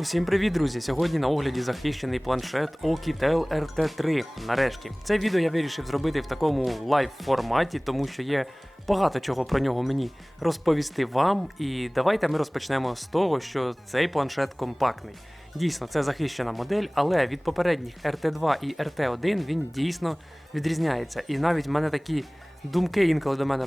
Усім привіт, друзі! Сьогодні на огляді захищений планшет Okitel RT3. Нарешті це відео я вирішив зробити в такому лайв форматі, тому що є багато чого про нього мені розповісти вам. І давайте ми розпочнемо з того, що цей планшет компактний. Дійсно, це захищена модель, але від попередніх RT2 і RT1 він дійсно відрізняється. І навіть в мене такі думки інколи до мене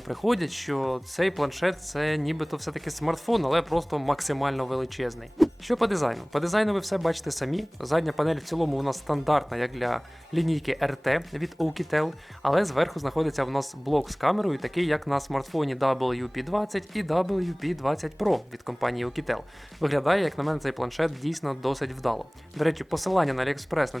приходять, що цей планшет це нібито все-таки смартфон, але просто максимально величезний. Що по дизайну? По дизайну ви все бачите самі. Задня панель в цілому у нас стандартна, як для лінійки RT від Oukitel, але зверху знаходиться в нас блок з камерою, такий як на смартфоні WP20 і WP20 Pro від компанії Oukitel. Виглядає, як на мене, цей планшет дійсно досить вдало. До речі, посилання на AliExpress на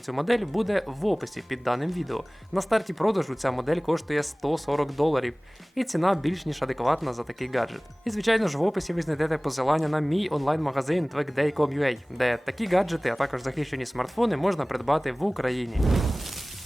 цю модель буде в описі під даним відео. На старті продажу ця модель коштує 140 доларів, і ціна більш ніж адекватна за такий гаджет. І звичайно ж в описі ви знайдете посилання на мій онлайн-магазин Twegday.com.ua, де такі гаджети, а також захищені смартфони можна придбати в Україні.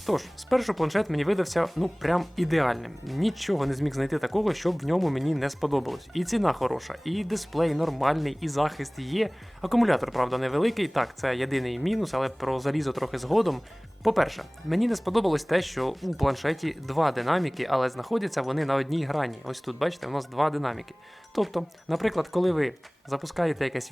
Тож, спершу планшет мені видався ну прям ідеальним. Нічого не зміг знайти такого, щоб в ньому мені не сподобалось. І ціна хороша, і дисплей нормальний, і захист є. Акумулятор, правда, невеликий. Так, це єдиний мінус, але про залізо трохи згодом. По-перше, мені не сподобалось те, що у планшеті два динаміки, але знаходяться вони на одній грані. Ось тут, бачите, у нас два динаміки. Тобто, наприклад, коли ви запускаєте якесь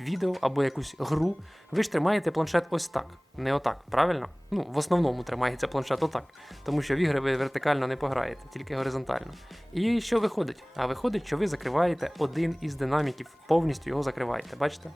відео або якусь гру, ви ж тримаєте планшет ось так, не отак, правильно? Ну, в основному тримається планшет отак, тому що в ігри ви вертикально не пограєте, тільки горизонтально. І що виходить? А виходить, що ви закриваєте один із динаміків, повністю його закриваєте, бачите?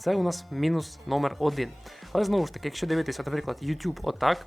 Це у нас мінус номер один. Але знову ж таки, якщо дивитися, наприклад, YouTube отак,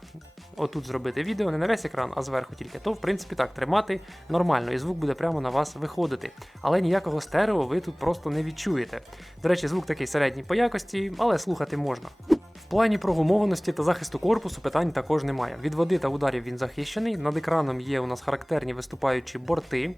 отут зробити відео, не на весь екран, а зверху тільки, то в принципі так, тримати нормально, і звук буде прямо на вас виходити. Але ніякого стерео ви тут просто не відчуєте. До речі, звук такий середній по якості, але слухати можна. В плані прогумованості та захисту корпусу питань також немає. Від води та ударів він захищений. Над екраном є у нас характерні виступаючі борти.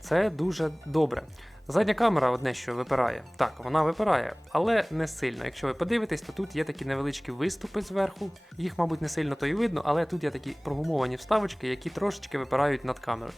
Це дуже добре. Задня камера одне, що випирає. Так, вона випирає, але не сильно. Якщо ви подивитесь, то тут є такі невеличкі виступи зверху. Їх, мабуть, не сильно то й видно, але тут є такі прогумовані вставочки, які трошечки випирають над камерою.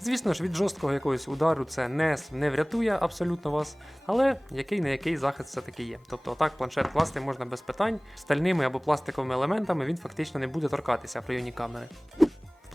Звісно ж, від жорсткого якогось удару це не, не врятує абсолютно вас, але який не який захист все-таки є. Тобто отак планшет класти можна без питань, стальними або пластиковими елементами він фактично не буде торкатися в районі камери.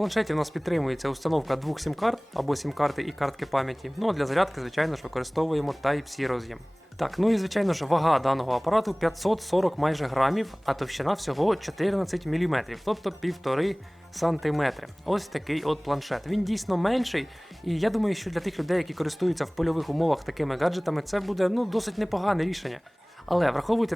Планшеті у нас підтримується установка двох сім-карт або сім-карти і картки пам'яті. Ну а для зарядки, звичайно ж, використовуємо Type-C роз'єм. Так, ну і звичайно ж, вага даного апарату 540 майже грамів, а товщина всього 14 мм, тобто півтори сантиметри. Ось такий от планшет. Він дійсно менший, і я думаю, що для тих людей, які користуються в польових умовах такими гаджетами, це буде ну досить непогане рішення. Але враховуйте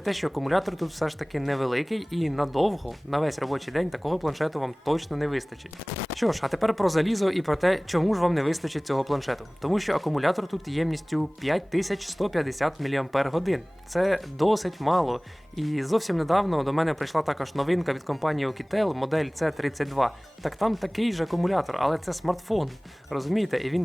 те, що акумулятор тут все ж таки невеликий, і надовго, на весь робочий день, такого планшету вам точно не вистачить. Що ж, а тепер про залізо і про те, чому ж вам не вистачить цього планшету. Тому що акумулятор тут ємністю 5150 мАч. Це досить мало. І зовсім недавно до мене прийшла також новинка від компанії Okitel, модель C32. Так там такий же акумулятор, але це смартфон. Розумієте, і він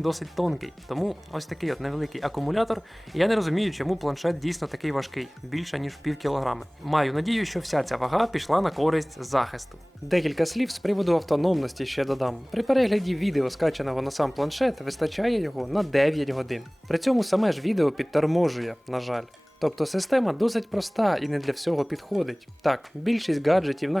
досить тонкий. Тому ось такий от невеликий акумулятор. І я не розумію, чому планшет дійсно такий важкий, більше ніж пів кілограми. Маю надію, що вся ця вага пішла на користь захисту. Декілька слів з приводу автономності ще додам. При перегляді відео, скачаного на сам планшет, вистачає його на 9 годин. При цьому саме ж відео підторможує, на жаль. Тобто система досить проста і не для всього підходить. Так, більшість гаджетів на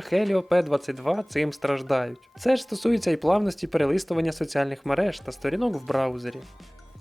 Helio P22 цим страждають. Це ж стосується і плавності перелистування соціальних мереж та сторінок в браузері.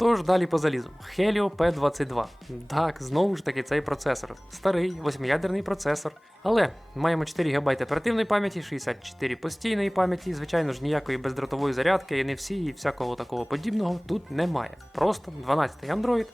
Тож далі по залізу. Helio P22. Так, знову ж таки цей процесор. Старий, восьмиядерний процесор. Але маємо 4 ГБ оперативної пам'яті, 64 постійної пам'яті, звичайно ж, ніякої бездротової зарядки, NFC і всякого такого подібного тут немає. Просто 12-й Android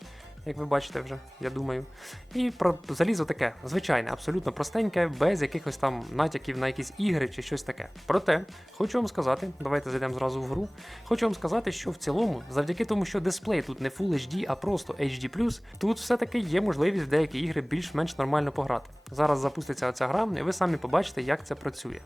як ви бачите вже, я думаю. І про залізо таке, звичайне, абсолютно простеньке, без якихось там натяків на якісь ігри чи щось таке. Проте, хочу вам сказати, давайте зайдемо зразу в гру. Хочу вам сказати, що в цілому, завдяки тому, що дисплей тут не Full HD, а просто HD, тут все-таки є можливість в деякі ігри більш-менш нормально пограти. Зараз запуститься оця гра, і ви самі побачите, як це працює.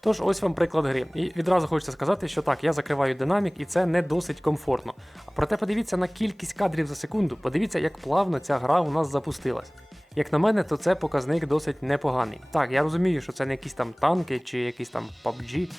Тож ось вам приклад гри. І відразу хочеться сказати, що так, я закриваю динамік, і це не досить комфортно. Проте подивіться на кількість кадрів за секунду, подивіться, як плавно ця гра у нас запустилась. Як на мене, то це показник досить непоганий. Так, я розумію, що це не якісь там танки чи якісь там PUBG.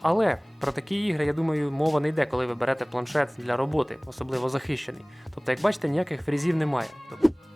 Але про такі ігри, я думаю, мова не йде, коли ви берете планшет для роботи, особливо захищений. Тобто, як бачите, ніяких фрізів немає.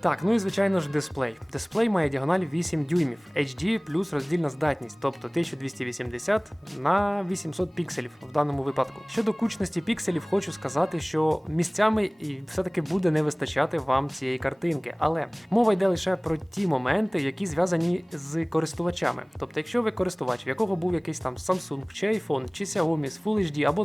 Так, ну і звичайно ж дисплей. Дисплей має діагональ 8 дюймів, HD плюс роздільна здатність, тобто 1280 на 800 пікселів в даному випадку. Щодо кучності пікселів, хочу сказати, що місцями і все-таки буде не вистачати вам цієї картинки. Але мова йде лише про ті моменти, які зв'язані з користувачами. Тобто, якщо ви користувач, в якого був якийсь там Samsung чи iPhone, чи Xiaomi з Full HD або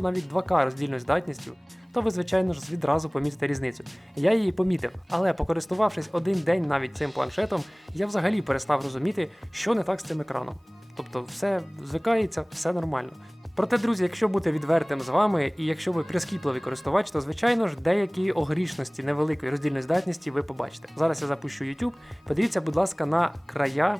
навіть 2К роздільною здатністю, то ви, звичайно ж, відразу помітите різницю. Я її помітив, але покористувавшись один день навіть цим планшетом, я взагалі перестав розуміти, що не так з цим екраном. Тобто, все звикається, все нормально. Проте, друзі, якщо бути відвертим з вами, і якщо ви прискіпливий користувач, то звичайно ж деякі огрішності невеликої роздільної здатності ви побачите. Зараз я запущу YouTube. Подивіться, будь ласка, на края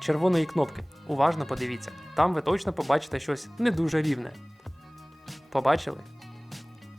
червоної кнопки. Уважно подивіться. Там ви точно побачите щось не дуже рівне. Побачили?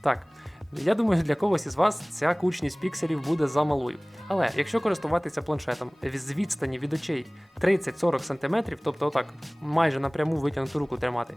Так. Я думаю, для когось із вас ця кучність пікселів буде замалою. Але якщо користуватися планшетом з відстані від очей 30-40 см, тобто отак майже напряму витягнуту руку тримати,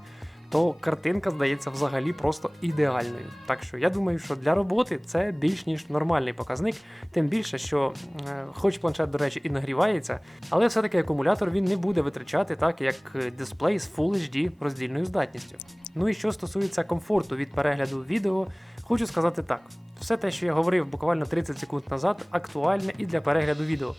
то картинка здається взагалі просто ідеальною. Так що я думаю, що для роботи це більш ніж нормальний показник, тим більше, що, е, хоч планшет, до речі, і нагрівається, але все-таки акумулятор він не буде витрачати так, як дисплей з Full HD роздільною здатністю. Ну і що стосується комфорту від перегляду відео, хочу сказати так: все те, що я говорив буквально 30 секунд назад, актуальне і для перегляду відео.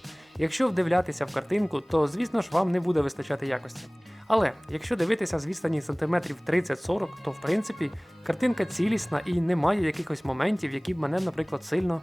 Якщо вдивлятися в картинку, то звісно ж вам не буде вистачати якості. Але якщо дивитися з відстані сантиметрів 30-40, то в принципі картинка цілісна і немає якихось моментів, які б мене, наприклад, сильно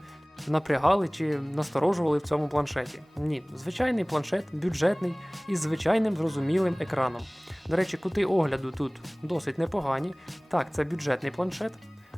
напрягали чи насторожували в цьому планшеті. Ні, звичайний планшет, бюджетний із звичайним зрозумілим екраном. До речі, кути огляду тут досить непогані. Так, це бюджетний планшет.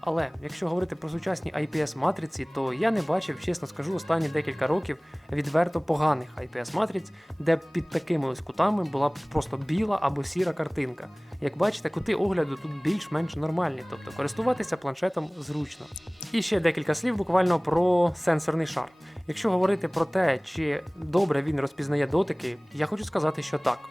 Але якщо говорити про сучасні IPS-матриці, то я не бачив, чесно скажу, останні декілька років відверто поганих IPS-матриць, де б під такими ось кутами була б просто біла або сіра картинка. Як бачите, кути огляду тут більш-менш нормальні, тобто користуватися планшетом зручно. І ще декілька слів буквально про сенсорний шар. Якщо говорити про те, чи добре він розпізнає дотики, я хочу сказати, що так,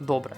добре.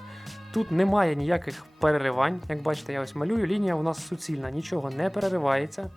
Тут немає ніяких переривань. Як бачите, я ось малюю, лінія у нас суцільна, нічого не переривається.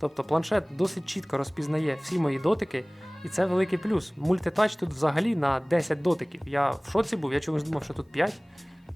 Тобто планшет досить чітко розпізнає всі мої дотики, і це великий плюс. Мультитач тут взагалі на 10 дотиків. Я в шоці був, я чомусь думав, що тут 5.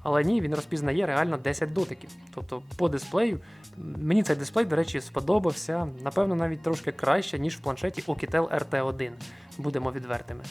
Але ні, він розпізнає реально 10 дотиків. Тобто по дисплею, мені цей дисплей, до речі, сподобався, напевно, навіть трошки краще, ніж в планшеті Okitel RT1. Будемо відвертими.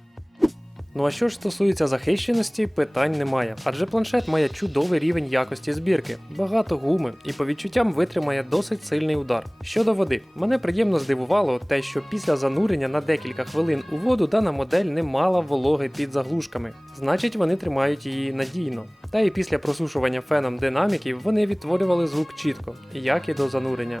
Ну а що ж стосується захищеності, питань немає, адже планшет має чудовий рівень якості збірки, багато гуми і по відчуттям витримає досить сильний удар. Щодо води, мене приємно здивувало те, що після занурення на декілька хвилин у воду дана модель не мала вологи під заглушками, значить вони тримають її надійно. Та і після просушування феном динаміків вони відтворювали звук чітко, як і до занурення.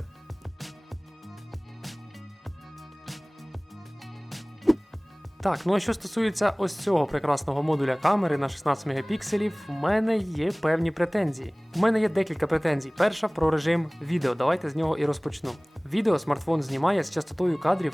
Так, ну а що стосується ось цього прекрасного модуля камери на 16 мегапікселів, в мене є певні претензії. У мене є декілька претензій. Перша про режим відео. Давайте з нього і розпочну. Відео смартфон знімає з частотою кадрів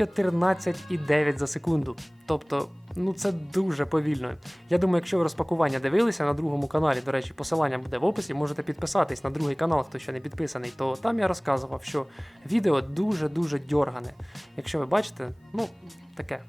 14,9 за секунду. Тобто, ну це дуже повільно. Я думаю, якщо ви розпакування дивилися на другому каналі, до речі, посилання буде в описі, можете підписатись на другий канал, хто ще не підписаний, то там я розказував, що відео дуже-дуже дьоргане. Якщо ви бачите, ну таке.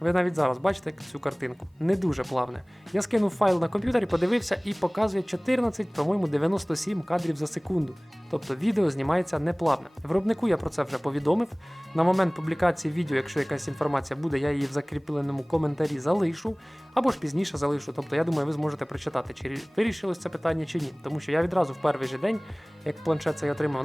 Ви навіть зараз бачите цю картинку. Не дуже плавне. Я скинув файл на комп'ютері, подивився і показує 14, по-моєму, 97 кадрів за секунду. Тобто відео знімається неплавне. Виробнику я про це вже повідомив. На момент публікації відео, якщо якась інформація буде, я її в закріпленому коментарі залишу, або ж пізніше залишу. Тобто, я думаю, ви зможете прочитати, чи вирішилось це питання чи ні. Тому що я відразу в перший же день, як планшет цей отримав,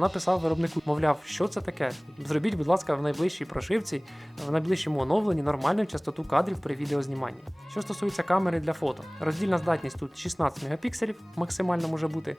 написав виробнику, мовляв, що це таке. Зробіть, будь ласка, в найближчій прошивці, в найближчому оновленні нормальну частоту кадрів при відеозніманні. Що стосується камери для фото, роздільна здатність тут 16 мегапікселів, максимально може бути.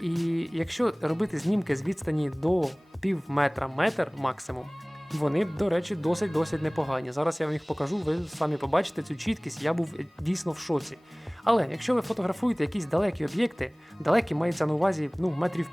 І якщо робити знімки з відстані до пів метра метр максимум. Вони, до речі, досить-досить непогані. Зараз я вам їх покажу, ви самі побачите цю чіткість, я був дійсно в шоці. Але якщо ви фотографуєте якісь далекі об'єкти, далекі мається на увазі ну, метрів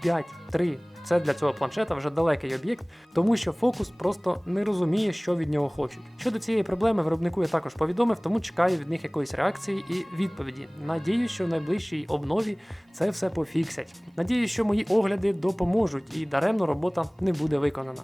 5-3. Це для цього планшета вже далекий об'єкт, тому що фокус просто не розуміє, що від нього хочуть. Щодо цієї проблеми, виробнику я також повідомив, тому чекаю від них якоїсь реакції і відповіді. Надіюсь, що в найближчій обнові це все пофіксять. Надіюсь, що мої огляди допоможуть і даремно робота не буде виконана.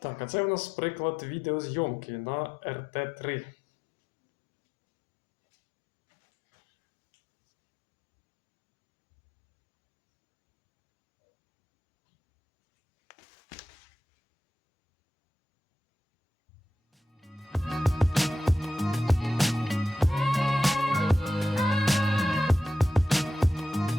Так, а це в нас приклад відеозйомки на RT3.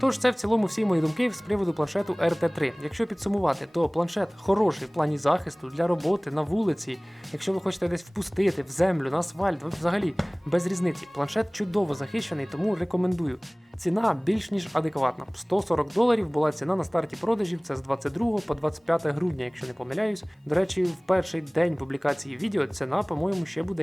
Тож це в цілому всі мої думки з приводу планшету RT3. Якщо підсумувати, то планшет хороший в плані захисту для роботи на вулиці. Якщо ви хочете десь впустити в землю, на асфальт, взагалі без різниці. Планшет чудово захищений, тому рекомендую. Ціна більш ніж адекватна. 140 доларів була ціна на старті продажів. Це з 22 по 25 грудня, якщо не помиляюсь. До речі, в перший день публікації відео ціна, по-моєму, ще буде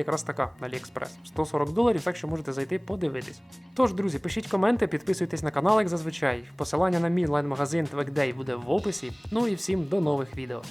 якраз така на AliExpress. 140 доларів, так що можете зайти подивитись. Тож, друзі, пишіть коменти, підписуйтесь на канал, як зазвичай. Посилання на мій онлайн-магазин TwegDay буде в описі. Ну і всім до нових відео.